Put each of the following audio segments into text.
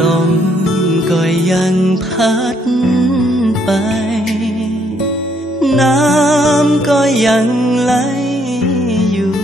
ลมก็ยังพัดไป น้ำก็ยังไหลอยู่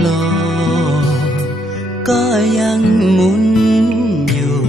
โลกก็ยังหมุนอยู่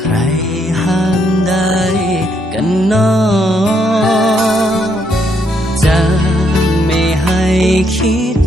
ใครห้ามได้กันนอจะไม่ให้คิด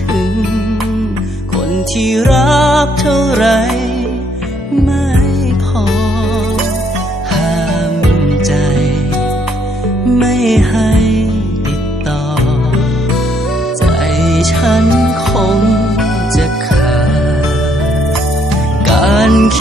ถึง คนที่รักเท่า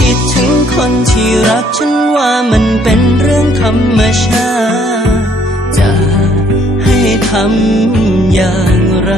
คิดถึงคนที่รักฉันว่ามันเป็นเรื่องธรรมชาติจะให้ทำอย่างไร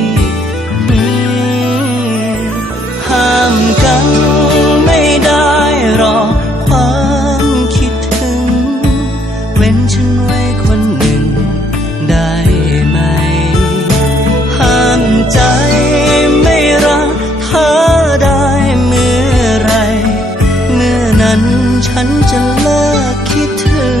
นั้นฉันจะเลิกคิดถึง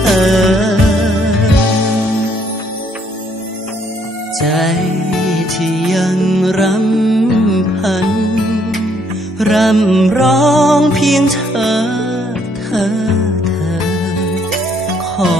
เธอ ใจที่ยังรำพัน รำร้องเพียงเธอ เธอ เธอ ขอ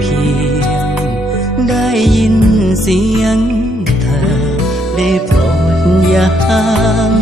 เพียงได้ยินเสียงเธอ ได้โปรดอย่าห้าม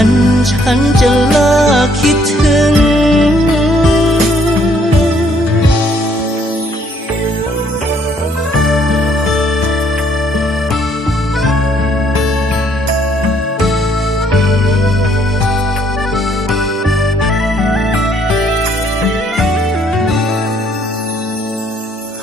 นั้นฉันจะเลิกคิดถึง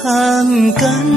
ห้ามกัน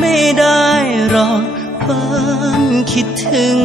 ไม่ได้หรอกความคิดถึง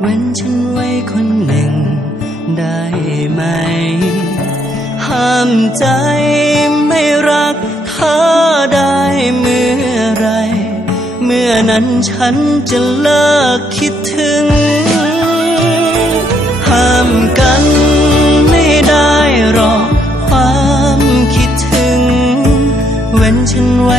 เว้นฉันไว้คนหนึ่งได้ไหม ห้ามใจไม่รักเธอได้เมื่อไร เมื่อนั้นฉันจะเลิกคิดถึง ห้ามกัน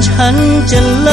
缠着。